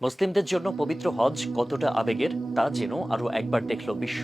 মুসলিমদের জন্য পবিত্র হজ কতটা আবেগের, তা যেন আরও একবার দেখল বিশ্ব।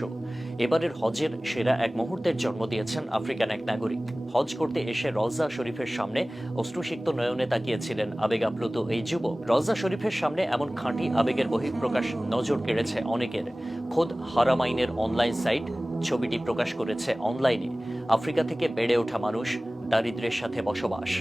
এবারের হজের সেরা এক মুহূর্তের জন্ম দিয়েছেন আফ্রিকান এক নাগরিক। হজ করতে এসে রওজা শরীফের সামনে অশ্রুসিক্ত নয়নে তাকিয়েছিলেন আবেগাপ্লুত এই যুবক। রওজা শরীফের সামনে এমন খাঁটি আবেগের বহিঃপ্রকাশ নজর কেড়েছে অনেকের। খোদ হারামাইনের অনলাইন সাইট ছবিটি প্রকাশ করেছে অনলাইনে। আফ্রিকা থেকে বেড়ে ওঠা মানুষ দারিদ্র্যের সাথে বসবাস।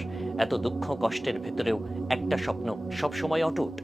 এত দুঃখ কষ্টের ভেতরেও একটা স্বপ্ন সবসময় অটুট।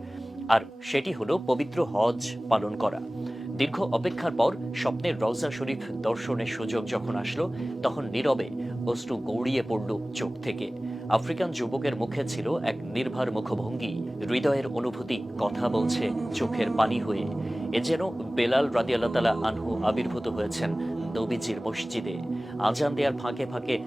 আর সেটি হলো পবিত্র হজ পালন করা। দীর্ঘ অপেক্ষার পর স্বপ্নের রওজা শরীফ দর্শনের সুযোগ যখন আসলো, তখন নীরবে অশ্রু গৌড়িয়ে পড়ল চোখ থেকে। আফ্রিকান যুবকের মুখে ছিল এক নির্ভার মুখভঙ্গি। হৃদয়ের অনুভূতি, কথা বলছে চোখের পানি হয়ে। এ যেন বেলাল রাদিয়াল্লাহ তালা আনহু আবির্ভূত হয়েছেন। নবীজির মসজিদে। আজান দেওয়ার ফাঁকে ফাঁকে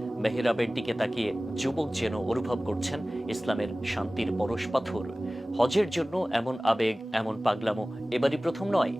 মেহরাবের দিকে তাকিয়ে যুবক যেন অনুভব করছেন ইসলামের শান্তির পরশ পাথর। হজের জন্য এমন আবেগ, এমন পাগলামো এবারই প্রথম নয়।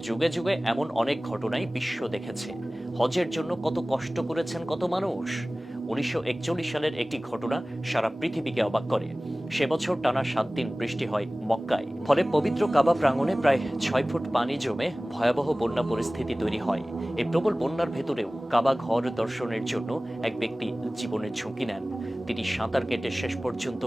যুগে যুগে এমন অনেক ঘটনাই বিশ্ব দেখেছে। হজের জন্য কত কষ্ট করেছেন কত মানুষ। উনিশশো সালের একটি ঘটনা সারা পৃথিবীকে অবাক করে। সে বছর টানা সাত দিন বৃষ্টি হয় মক্কায়। ফলে পবিত্র কাবা প্রাঙ্গণে প্রায় ছয় ফুট পানি জমে ভয়াবহ বন্যা পরিস্থিতি তৈরি হয়। এই প্রবল বন্যার ভেতরেও কাবা ঘর দর্শনের জন্য এক ব্যক্তি জীবনের ঝুঁকি নেন। তিনি সাঁতার কেটে শেষ পর্যন্ত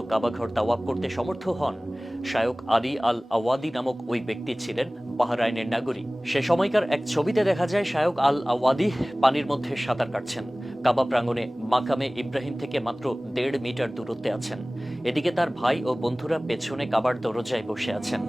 কাবা ঘর তাওয়াব করতে সমর্থ হন। শায়ক আলী আল আওয়াদি নামক ওই ব্যক্তি ছিলেন বাহরাইনের নাগরিক সে সময়কার এক ছবিতে দেখা যায় শায়ক আল আওয়াদি পানির মধ্যে সাঁতার কাটছেন। কাবা প্রাঙ্গনে মাকামে ইব্রাহিম থেকে মাত্র দেড় মিটার দূরত্বে আছেন। এদিকে তার ভাই ও বন্ধুরা পেছনে কাবার দরজায় বসে আছেন।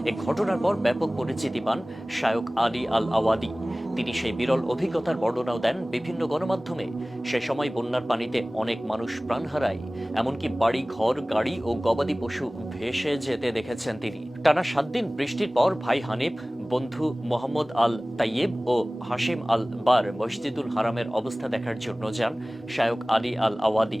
এ ঘটনার পর ব্যাপক পরিচিতি পান শায়ক আলী আল আওয়াদি তিনি সেই বিরল অভিজ্ঞতার বর্ণনাও দেন বিভিন্ন গণমাধ্যমে। সে সময় বন্যার পানিতে অনেক মানুষ প্রাণ হারায়, এমনকি বাড়ি, ঘর, গাড়ি ও গবাদি পশু ভেসে যেতে দেখেছেন তিনি। টানা সাত দিন বৃষ্টির পর ভাই হানিফ, বন্ধু মোহাম্মদ আল তাইয়েব ও হাশিম আল বার মসজিদুল হারামের অবস্থা দেখার জন্য যান। শায়ক আলী আল আওয়াদি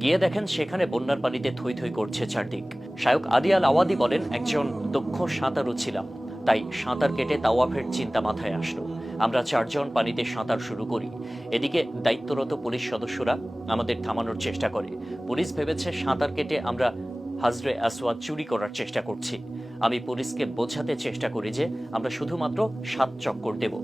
গিয়ে দেখেন সেখানে বন্যার পানিতে থই থই করছে চারদিক। শায়ক আলী আল আওয়াদি বলেন, একজন দক্ষ সাঁতারু ছিলাম। তাই সাঁতার কেটে তাওয়াফের চিন্তা মাথায় আসলো। আমরা চারজন পানিতে সাঁতার শুরু করি। এদিকে দায়িত্বরত পুলিশ সদস্যরা আমাদের থামানোর চেষ্টা করে। পুলিশ ভেবেছে সাঁতার কেটে আমরা হাজরে আসওয়াদ চুরি করার চেষ্টা করছি। আমি পুলিশকে বোঝাতে চেষ্টা করি যে আমরা শুধুমাত্র সাত চক্কর দেব।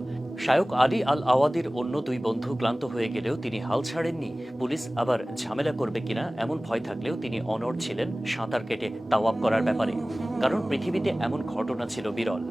শায়ক আলী আল আওয়াদির অন্য দুই বন্ধু ক্লান্ত হয়ে গেলেও তিনি হাল ছাড়েননি। পুলিশ আবার ঝামেলা করবে কিনা এমন ভয় থাকলেও তিনি অনড় ছিলেন সাঁতার কেটে তাওয়াব করার ব্যাপারে, কারণ পৃথিবীতে এমন ঘটনা ছিল বিরল।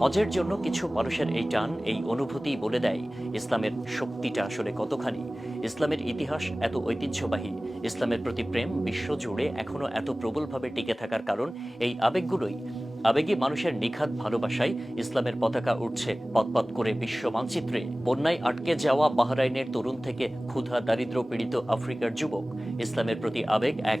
হজের জন্য কিছু মানুষের এই টান, এই অনুভূতি বলে দেয়, ইসলামের শক্তিটা আসলে কতখানি? ইসলামের ইতিহাস এত ঐতিহ্যবাহী, ইসলামের প্রতি প্রেম বিশ্ব জুড়ে এখনও এত প্রবলভাবে টিকে থাকার কারণ এই আবেগগুলোই। আবেগী মানুষের নিখাত ভালোবাসায় ইসলামের পতাকা উঠছে পতপত করে বিশ্ব মানচিত্রে বন্যায় আটকে যাওয়া বাহরাইনের তরুণ থেকে ক্ষুধা দারিদ্র পীড়িত আফ্রিকার যুবক। ইসলামের প্রতি আবেগ এক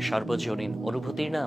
সার্বজনীন অনুভূতির নাম।